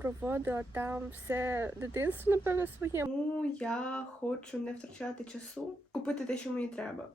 проводила там все дитинство, напевно, своє. Тому я хочу не втрачати часу, купити те, що мені треба.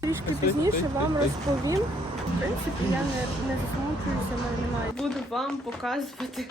Трішки пізніше вам розповім. В принципі, я не, не засмучуюся, мене немає. Буду вам показувати.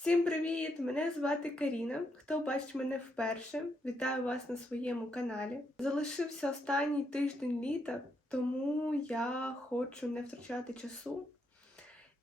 Всім привіт! Мене звати Каріна. Хто бачить мене вперше, вітаю вас на своєму каналі. Залишився останній тиждень літа, тому я хочу не втрачати часу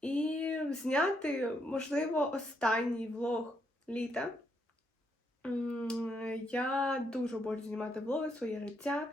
і зняти, можливо, останній влог літа. Я дуже хочу знімати влоги, своє життя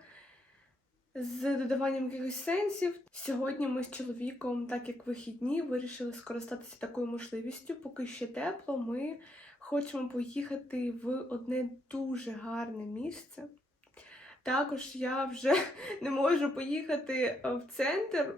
з додаванням якихось сенсів. Сьогодні ми з чоловіком, так як вихідні, вирішили скористатися такою можливістю. Поки ще тепло, ми хочемо поїхати в одне дуже гарне місце. Також я вже не можу поїхати е, в центр.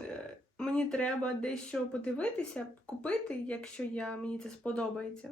Е, Мені треба дещо подивитися, купити, якщо я, мені це сподобається.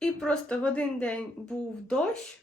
І просто в один день був дощ,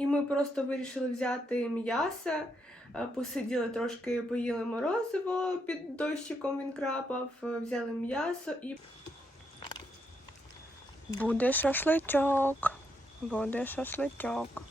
і ми просто вирішили взяти м'ясо, е, посиділи трошки, поїли морозиво під дощиком він крапав, е, взяли м'ясо і. Буде шашличок. Буде шашличок.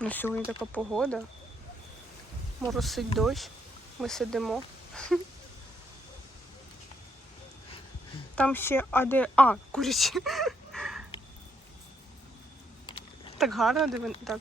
Ну, сьогодні така погода. Моросить дощ. Ми сидимо. Там ще а де. А, курячі. Так гарно диви. Так.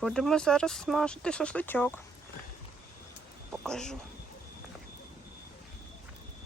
Будемо зараз смажити шашличок. Покажу.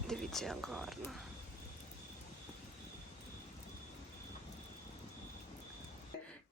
Дивіться, як гарно.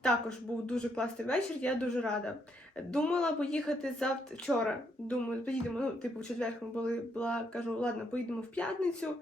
Також був дуже класний вечір, я дуже рада. Думала поїхати завтра вчора. Думаю, поїдемо, ну, типу, в четвер ми були, була, кажу, ладно, поїдемо в п'ятницю.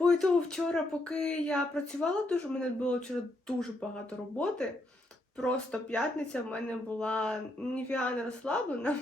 По ітогу вчора, поки я працювала дуже, у мене було вчора дуже багато роботи. Просто п'ятниця в мене була ніфіга розслаблена.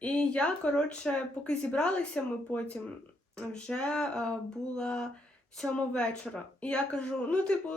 І я, коротше, поки зібралися ми потім, вже е, була сьома вечора. І я кажу: ну, типу,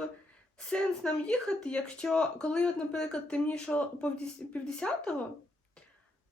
сенс нам їхати, якщо коли, от, наприклад, півдес- півдесятого,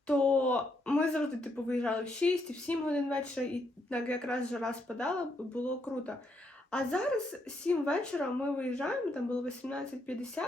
то ми завжди типу, виїжджали в 6 і в 7 годин вечора, і так якраз жара спадала, було круто. А зараз 7 вечора ми виїжджаємо, там було 18.50,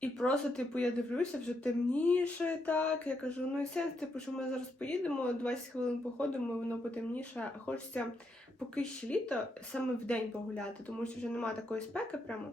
і просто, типу, я дивлюся, вже темніше так. Я кажу, ну і сенс, типу, що ми зараз поїдемо, 20 хвилин походимо, воно потемніше, а хочеться поки ще літо саме в день погуляти, тому що вже немає такої спеки прямо.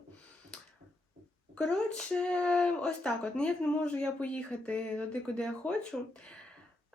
Коротше, ось так от. Ніяк не можу я поїхати туди, куди я хочу.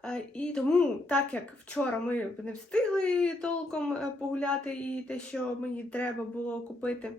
Е, І тому, так як вчора ми не встигли толком е, погуляти і те, що мені треба було купити,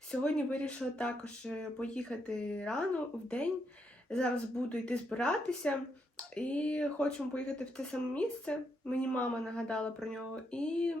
сьогодні вирішила також е, поїхати рано в день. Зараз буду йти збиратися і хочемо поїхати в те саме місце. Мені мама нагадала про нього, і,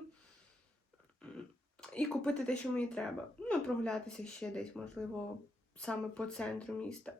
і купити те, що мені треба. Ну, прогулятися ще десь, можливо, саме по центру міста.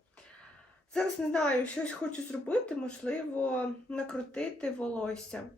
Зараз не знаю, щось хочу зробити, можливо, накрутити волосся.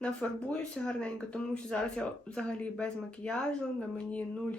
Нафарбуюся гарненько, тому що зараз я взагалі без макіяжу, на мені нуль.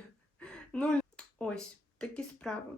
нуль. Ось, такі справи.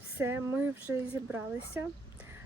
Все, ми вже зібралися.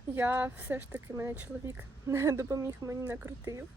Я все ж таки, мене чоловік не допоміг мені накрутив.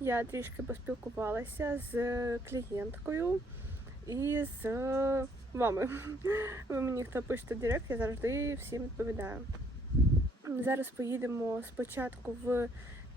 Я трішки поспілкувалася з клієнткою і з вами. Ви мені хто пишете директ, я завжди всім відповідаю. Зараз поїдемо спочатку в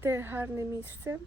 те гарне місце.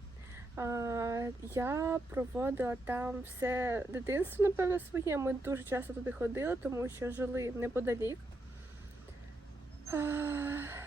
Я проводила там все дитинство, напевно, своє. Ми дуже часто туди ходили, тому що жили неподалік.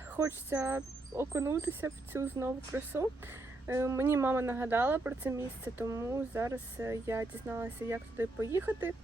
Хочеться окунутися в цю знову красу. Е, Мені мама нагадала про це місце, тому зараз е, я дізналася, як туди поїхати.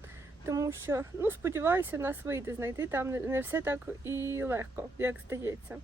Тому що, ну, сподіваюся, нас вийде знайти. Там не- все так і легко, як здається.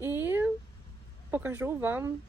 І покажу вам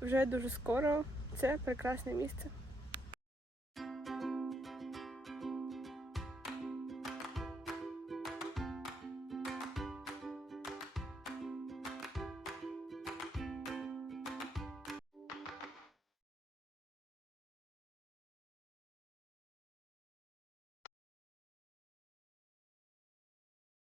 вже дуже скоро це прекрасне місце.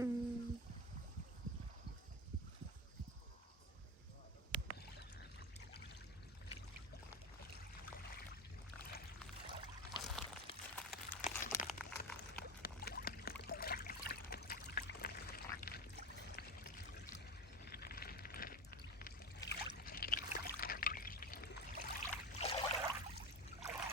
嗯。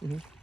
嗯。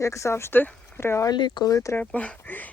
Як завжди, реалії, коли треба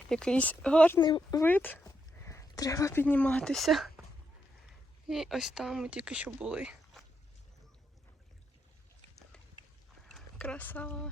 якийсь гарний вид, треба підніматися. І ось там ми тільки що були. Краса.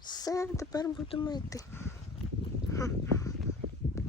Все, тепер будемо йти.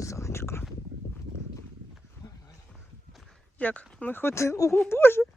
Сонечко. Як ми ходили? О, Боже!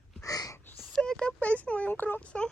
Капець моїм кросом.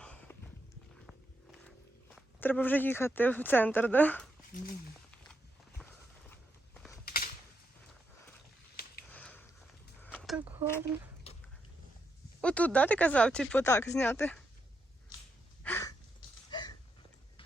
Треба вже їхати в центр, да? Так гарно. Отут, да, ти казав, типу так зняти?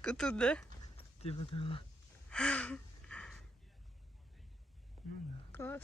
Тут, да? Типа того. Ну да.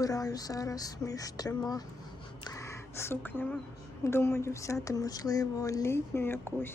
Обираю зараз між трьома сукнями. Думаю взяти, можливо, літню якусь.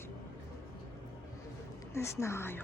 Не знаю.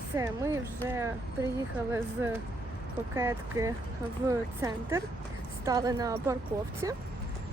Все, ми вже приїхали з кокетки в центр, стали на парковці,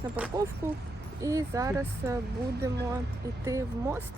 на парковку і зараз е, будемо йти в мост.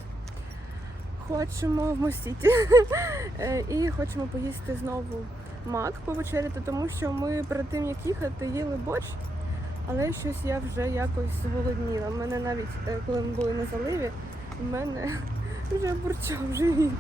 Хочемо в мостіті Е, і хочемо поїсти знову мак повечеряти, тому що ми перед тим як їхати їли борщ, але щось я вже якось зголодніла. У мене навіть е, коли ми були на заливі, в мене вже бурчав живіт.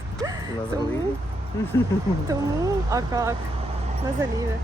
На Тому, тому, а як? На заливі.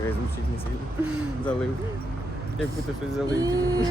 Так і не світ. Залив. Як будто щось залив. І...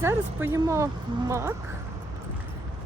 Зараз поїмо мак,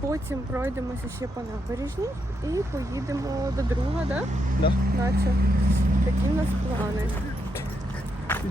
потім пройдемося ще по набережній і поїдемо до друга, да? Да. Наче. Такі в нас плани.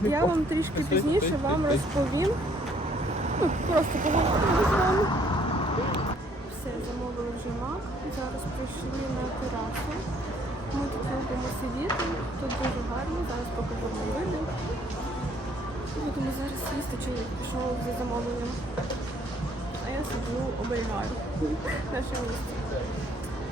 Я вам трішки пізніше вам розповім. Ну, просто поговоримо з вами. Все, замовили вже мак. Зараз прийшли на терасу. Ми тут будемо сидіти. Тут дуже гарно. Зараз покажу вам види. Будемо зараз їсти, чоловік пішов за замовленням. А я сиджу, оберігаю наше місце.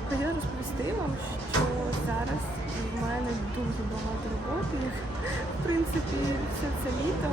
Хотіла розповісти вам, що зараз в мене дуже багато роботи. В принципі, все це літо.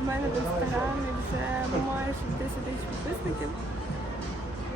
В мене в інстаграмі вже майже 10 тисяч підписників.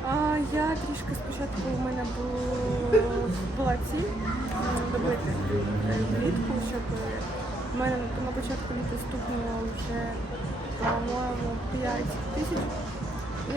А я трішки спочатку у мене було, була ціль м, добити е, влітку, щоб в мене на- початку літа стукнуло вже, по-моєму, 5 тисяч.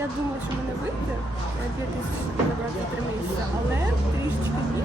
Я думала, що мене вийде е, 5 тисяч набрати 3 місяці, але трішечки ні.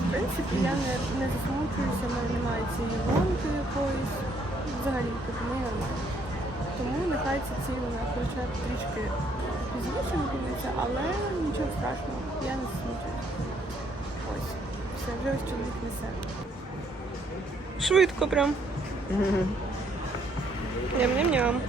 В принципі я не, не засмучуюся, в мене немає цієї гонки якоїсь. Взагалі, мені нормально. Тому нехай ціль вона хоча б трішки пізніше виконується, але нічого страшного, я не засмучуюся. Ось, все, вже ось чоловік несе. Швидко прям. Ням-ням-ням.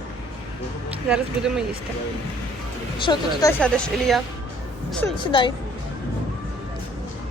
Зараз будемо їсти. Що ти туди сядеш, Ілля? Сідай.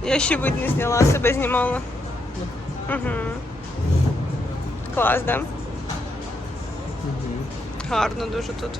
Я ще вид не зняла, себе знімала. Угу. Клас, да? Гарно дуже тут.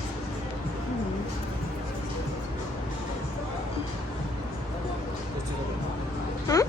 М?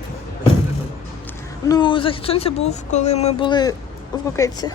Ну, захід сонця був, коли ми були в Букетці.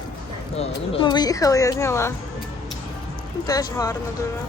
А, ну Ми виїхали, я зняла. Ну, Теж гарно дуже.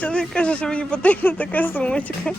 Чоловік каже, що мені потрібна така сумочка.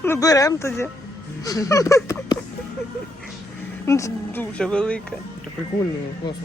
Ну берем тоді. Ну, Це дуже велике. Це прикольно, класно.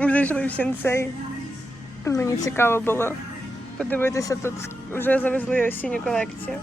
Ми зайшли в сенсей. Мені цікаво було подивитися тут. Вже завезли осінню колекцію.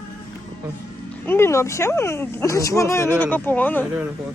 Ну, Блін, ну, взагалі, Ну, воно і не таке погано. Реально класно.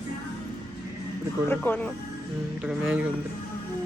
Прикольно. Прикольно. М, Така м'ягенька внутрі.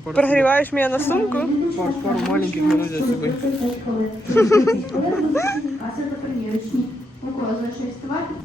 Прогріваєш мене на сумку. Пару, пару маленьких залишайся ставати.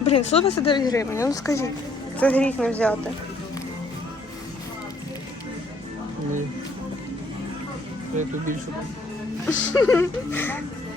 Блін, 129 гривень, ну скажіть. Це гріх не взяти. Ні. Я тут більше.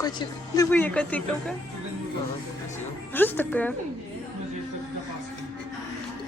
Котик, диви, яка тикавка. Що таке?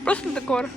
Просто декор.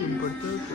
Імпортуйте,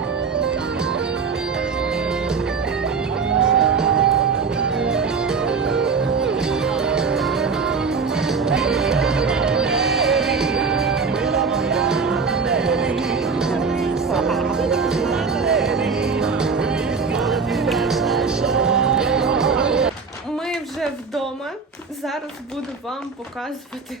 показувати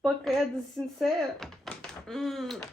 пакет з сінсею.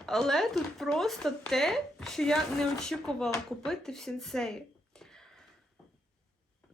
Але тут просто те, що я не очікувала купити в сінсеї.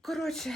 Коротше,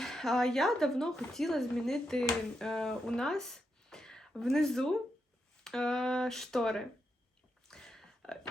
я давно хотіла змінити е, у нас внизу е, штори.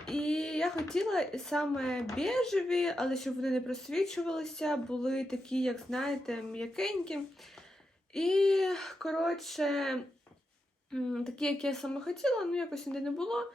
І я хотіла саме бежеві, але щоб вони не просвічувалися, були такі, як знаєте, м'якенькі. І, коротше, такі, як я саме хотіла, ну якось ніде не було.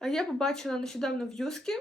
Я побачила нещодавно в Юскі,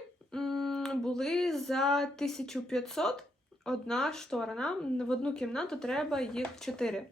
були за 1500 одна штора. Нам в одну кімнату треба їх 4.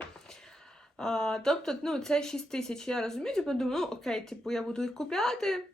А, тобто, ну, це 6 тисяч. Я розумію, типу, думаю, ну окей, типу, я буду їх купляти.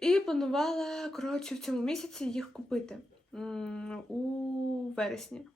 І планувала, коротше, в цьому місяці їх купити у вересні.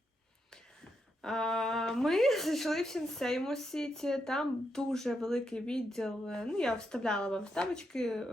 Ми зайшли в Сінсейму Сіті, там дуже великий відділ. е, Ну, я вставляла вам ставочки е,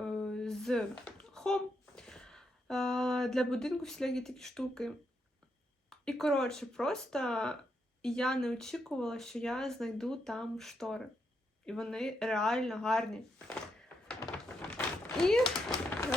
з хом е, для будинку всілякі такі штуки. І, коротше, просто я не очікувала, що я знайду там штори. І вони реально гарні. І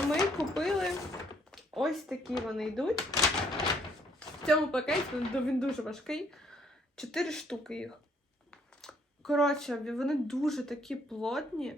ми купили ось такі вони йдуть. В цьому пакеті він дуже важкий. Чотири штуки їх. Коротше, вони дуже такі плотні.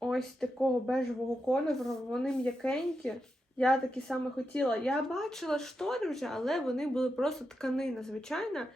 Ось такого бежевого кольору, вони м'якенькі. Я такі саме хотіла. Я бачила штори вже, але вони були просто тканина, звичайна.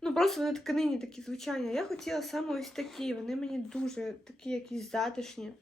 Ну, просто вони тканині такі звичайні. Я хотіла саме ось такі. Вони мені дуже такі якісь затишні.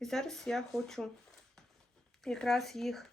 І зараз я хочу якраз їх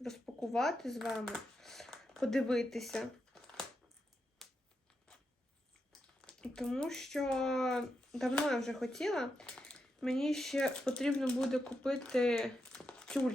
розпакувати з вами, подивитися. Тому що давно я вже хотіла. Мені ще потрібно буде купити тюль.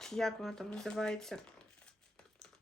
Чи як вона там називається?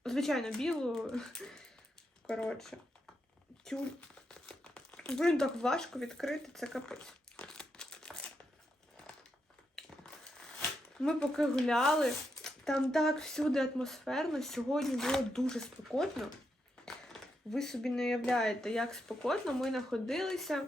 Звичайно, білу. Коротше, тюль. Блін, так важко відкрити, це капець. Ми поки гуляли, там так всюди атмосферно. Сьогодні було дуже спекотно. Ви собі не уявляєте, як спекотно. Ми знаходилися,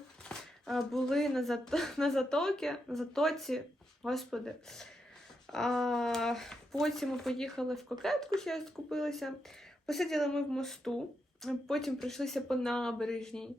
були на, зато... на затокі, на затоці, господи. А, потім ми поїхали в кокетку, ще я скупилася. Посиділи ми в мосту, потім прийшлися по набережній.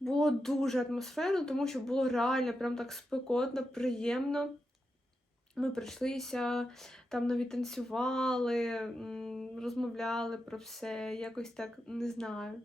Було дуже атмосферно, тому що було реально прям так спекотно, приємно. Ми прийшлися, там навіть танцювали, розмовляли про все, якось так не знаю.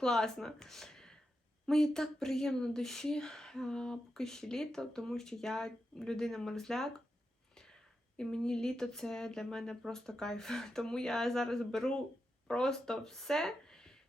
Класно. Мені так приємно душі, поки ще літо, тому що я людина мерзляк. І мені літо це для мене просто кайф. Тому я зараз беру просто все,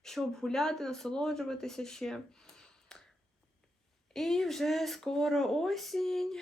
щоб гуляти, насолоджуватися ще. І вже скоро осінь.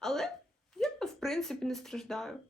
Але я, в принципі, не страждаю.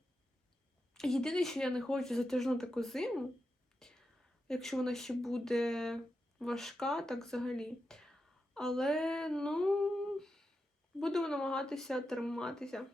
Єдине, що я не хочу затяжну таку зиму, якщо вона ще буде важка, так взагалі. Але, ну, будемо намагатися триматися.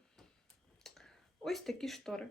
Ось такі штори.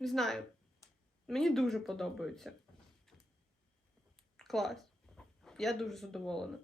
Знаю. Мені дуже подобаються. Клас. Я дуже задоволена.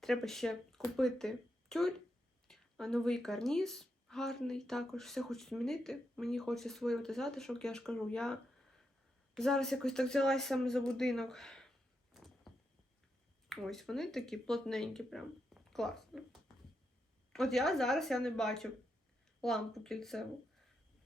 Треба ще купити тюль, новий карніз гарний також. Все хочу змінити. Мені хочеться створювати затишок, я ж кажу, я зараз якось так взялась саме за будинок. Ось вони такі плотненькі, прям. Класно. От я зараз я не бачу лампу кільцеву.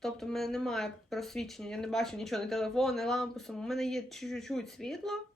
Тобто в мене немає просвічення, я не бачу нічого, ні телефон, ні лампу. У мене є чуть-чуть світло,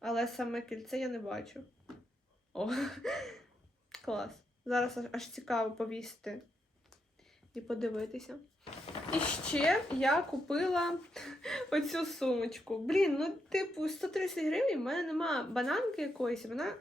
але саме кільце я не бачу. О, клас. Зараз аж, цікаво повісити і подивитися. І ще я купила оцю сумочку. Блін, ну, типу, 130 гривень, в мене нема бананки якоїсь, вона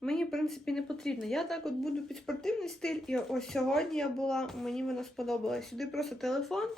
мені, в принципі, не потрібна. Я так от буду під спортивний стиль, і ось сьогодні я була, мені вона сподобалась. Сюди просто телефон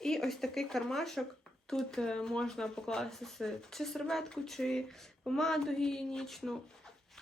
і ось такий кармашок. Тут е, можна покласти чи серветку, чи помаду гігієнічну.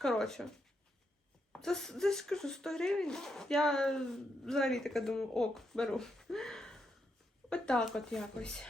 Коротше. С- за ж 100 гривень. Я взагалі така думаю, ок, беру. Отак от якось.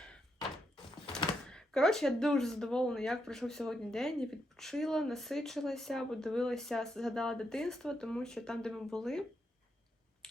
Коротше, я дуже задоволена, як пройшов сьогодні день. Я відпочила, насичилася, подивилася, згадала дитинство, тому що там, де ми були,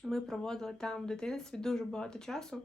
ми проводили там в дитинстві дуже багато часу.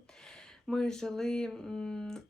Ми жили м,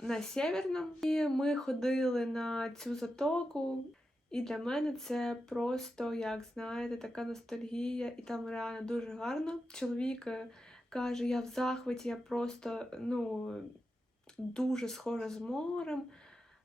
на Сєвєрному, і ми ходили на цю затоку. І для мене це просто, як знаєте, така ностальгія, і там реально дуже гарно. Чоловік е, каже, я в захваті, я просто ну, дуже схожа з морем,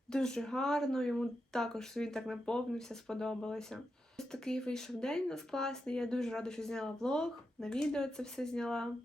дуже гарно. Йому також він так наповнився, сподобалося. Ось такий вийшов день у нас класний. Я дуже рада, що зняла влог, на відео це все зняла.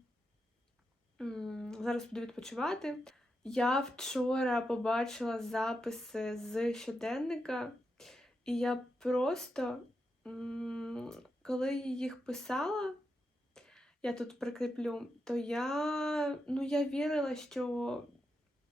Зараз буду відпочивати. Я вчора побачила записи з щоденника, і я просто, коли їх писала, я тут прикріплю, то я, ну, я вірила, що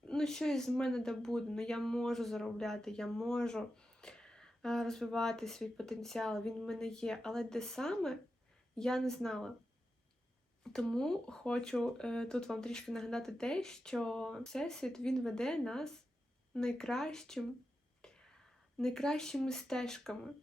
ну, щось з мене да буде, ну, я можу заробляти, я можу е, розвивати свій потенціал, він в мене є, але де саме я не знала. Тому хочу е, тут вам трішки нагадати те, що Всесвіт він веде нас найкращим, найкращими стежками.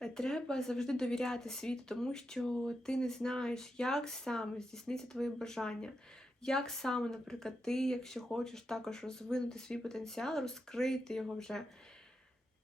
Е, Треба завжди довіряти світу, тому що ти не знаєш, як саме здійсниться твоє бажання, як саме, наприклад, ти, якщо хочеш також розвинути свій потенціал, розкрити його вже.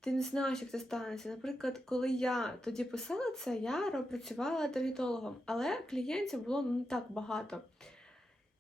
Ти не знаєш, як це станеться. Наприклад, коли я тоді писала це, я працювала таргетологом, але клієнтів було ну, не так багато.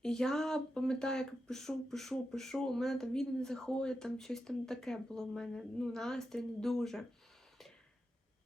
І я пам'ятаю, як пишу, пишу, пишу, у мене там відео не заходять, там щось там таке було в мене, ну, настрій не дуже.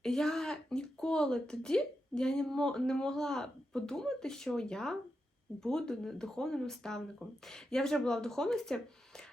Я ніколи тоді я не могла подумати, що я буду духовним наставником. Я вже була в духовності,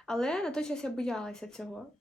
але на той час я боялася цього.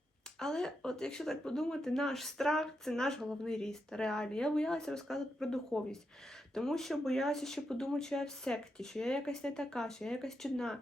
Але от якщо так подумати, наш страх це наш головний ріст. Реально. Я боялася розказувати про духовність, тому що боялася, що подумають, що я в секті, що я якась не така, що я якась чудна.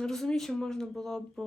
Розумію, що можна було б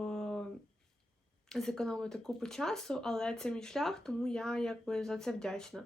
е, зекономити купу часу, але це мій шлях, тому я якби за це вдячна.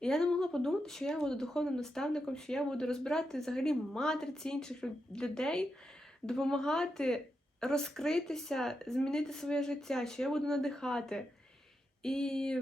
І я не могла подумати, що я буду духовним наставником, що я буду розбирати взагалі матриці інших людей, допомагати розкритися, змінити своє життя, що я буду надихати. І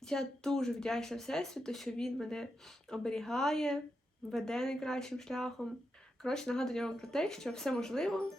я дуже вдячна Всесвіту, що він мене оберігає, веде найкращим шляхом. Коротше, нагадую вам про те, що все можливо,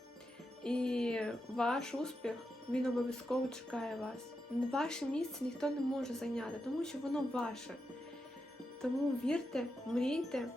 і ваш успіх він обов'язково чекає вас. Ваше місце ніхто не може зайняти, тому що воно ваше. Тому вірте, мрійте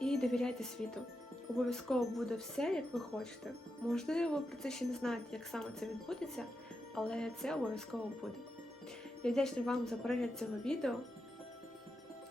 і довіряйте світу. Обов'язково буде все, як ви хочете. Можливо, ви про це ще не знаєте, як саме це відбудеться, але це обов'язково буде. Я вдячна вам за перегляд цього відео.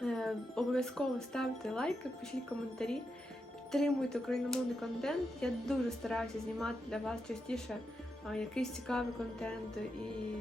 Е, обов'язково ставте лайки, пишіть коментарі, підтримуйте україномовний контент. Я дуже стараюся знімати для вас частіше якийсь цікавий контент. І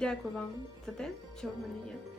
дякую вам за те, що в мене є.